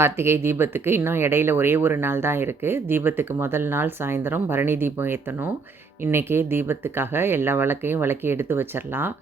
கார்த்திகை தீபத்துக்கு இன்னும் இடையில ஒரே ஒரு நாள் தான் இருக்குது தீபத்துக்கு முதல் நாள் சாயந்தரம் பரணி தீபம் ஏற்றணும் இன்றைக்கே தீபத்துக்காக எல்லா விளக்கையும் விளக்கி எடுத்து வச்சிடலாம்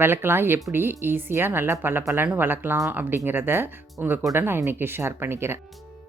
விளக்கலாம் எப்படி? ஈஸியாக நல்லா பல பலன்னு வளர்க்கலாம் அப்படிங்கிறத உங்கள் கூட நான் இன்றைக்கி ஷேர் பண்ணிக்கிறேன்.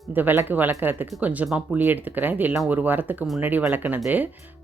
இந்த விளக்கு வளர்க்குறதுக்கு கொஞ்சமாக புளி எடுத்துக்கிறேன். இது எல்லாம் ஒரு வாரத்துக்கு முன்னாடி வளர்க்குனது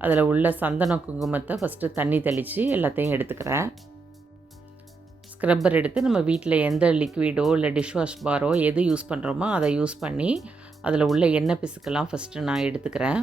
அதில் உள்ள சந்தன குங்குமத்தை ஃபஸ்ட்டு தண்ணி தெளித்து எல்லாத்தையும் எடுத்துக்கிறேன். ஸ்க்ரப்பர் எடுத்து நம்ம வீட்டில் எந்த லிக்விடோ இல்லை டிஷ்வாஷ் பாரோ எது யூஸ் பண்ணுறோமோ அதை யூஸ் பண்ணி அதில் உள்ள எண்ணெய் பிசுக்கெல்லாம் ஃபஸ்ட்டு நான் எடுத்துக்கிறேன்.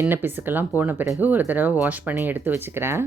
எண்ணெய் பிசுக்கெல்லாம் போன பிறகு ஒரு தடவை வாஷ் பண்ணி எடுத்து வச்சுக்கிறேன்.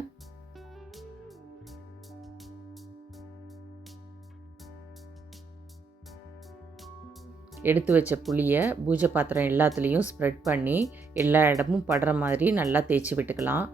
எடுத்து வச்ச புளியை பூஜை பாத்திரம் எல்லாத்துலேயும் ஸ்ப்ரெட் பண்ணி எல்லா இடமும் படுற மாதிரி நல்லா தேய்ச்சி விட்டுக்கலாம்.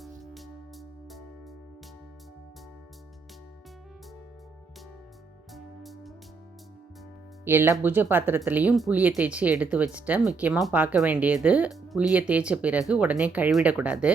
எல்லா பூஜை பாத்திரத்துலேயும் புளியை தேய்ச்சி எடுத்து வச்சுட்டேன். முக்கியமாக பார்க்க வேண்டியது புளியை தேய்ச்ச பிறகு உடனே கழுவிடக்கூடாது.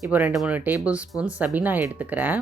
இப்போ ரெண்டு மூணு டேபிள் ஸ்பூன் சபினா எடுத்துக்கிறேன்.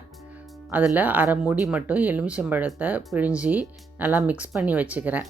அதில் அரை மூடி மட்டும் எலுமிச்சம்பழத்தை பிழிஞ்சி நல்லா மிக்ஸ் பண்ணி வச்சுக்கிறேன்.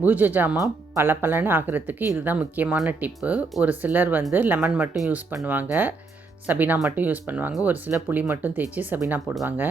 பூஜை ஜாமான் பல பலன்னு ஆகிறதுக்கு இதுதான் முக்கியமான டிப்பு ஒரு சிலர் வந்து லெமன் மட்டும் யூஸ் பண்ணுவாங்க சபினா மட்டும் யூஸ் பண்ணுவாங்க ஒரு சிலர் புளி மட்டும் தேய்ச்சி சபினா போடுவாங்க.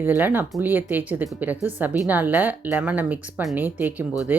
இதில் நான் புளியை தேய்ச்சதுக்கு பிறகு சபினாவில் லெமனை மிக்ஸ் பண்ணி தேய்க்கும்போது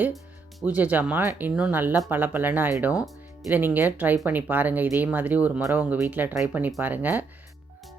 பூஜை ஜாமான் இன்னும் நல்லா பல பலன்னு ஆகிடும் இதை நீங்கள் ட்ரை பண்ணி பாருங்கள் இதே மாதிரி ஒரு முறை உங்கள் வீட்டில் ட்ரை பண்ணி பாருங்கள்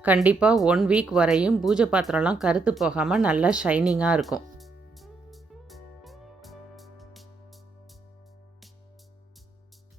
கண்டிப்பாக ஒன் வீக் வரையும் பூஜை பாத்திரம்லாம் கருத்து போகாமல் நல்லா ஷைனிங்காக இருக்கும்.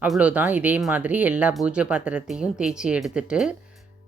அவ்வளோதான். இதே மாதிரி எல்லா பூஜை பாத்திரத்தையும் தேய்ச்சி எடுத்துட்டு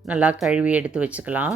நல்லா கழுவி எடுத்து வச்சுக்கலாம்.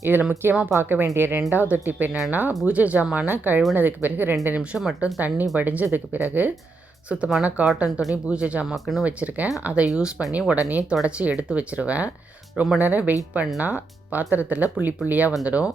இதில் முக்கியமாக பார்க்க வேண்டிய ரெண்டாவது டிப் என்னென்னா பூஜை ஜாமானை கழுவுனதுக்கு பிறகு ரெண்டு நிமிஷம் மட்டும் தண்ணி வடிஞ்சதுக்கு பிறகு சுத்தமான காட்டன் துணி பூஜை ஜாமாக்குன்னு வச்சுருக்கேன். அதை யூஸ் பண்ணி உடனே தொடச்சி எடுத்து வச்சுருவேன். ரொம்ப நேரம் வெயிட் பண்ணால் பாத்திரத்தில் புள்ளி புள்ளியாக வந்துடும்.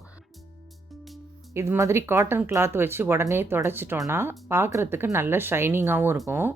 இது மாதிரி காட்டன் கிளாத் வச்சு உடனே தொடச்சிட்டோன்னா பார்க்குறதுக்கு நல்ல ஷைனிங்காகவும் இருக்கும்.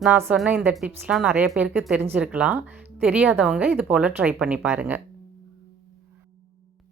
நான் சொன்ன இந்த டிப்ஸ்லாம் நிறைய பேருக்கு தெரிஞ்சிருக்கலாம். தெரியாதவங்க இது போல் ட்ரை பண்ணி பாருங்கள்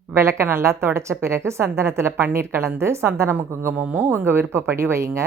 விளக்க நல்லா தொடச்ச பிறகு சந்தனத்தில் பன்னீர் கலந்து சந்தனமும் குங்குமமும் உங்கள் விருப்பப்படி வையுங்க.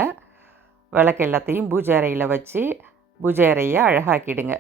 விளக்கு எல்லாத்தையும் பூஜை அறையில் வச்சு பூஜை அறையை அழகாக்கிடுங்க.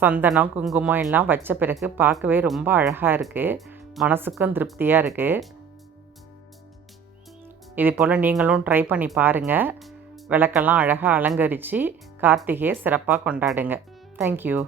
சந்தனம் குங்குமம் எல்லாம் வச்ச பிறகு பார்க்கவே ரொம்ப அழகாக இருக்குது மனசுக்கும் திருப்தியாக இருக்குது இது போல் நீங்களும் ட்ரை பண்ணி பாருங்கள் விளக்கெல்லாம் அழகாக அலங்கரித்து கார்த்திகையை சிறப்பாக கொண்டாடுங்க. தேங்க்யூ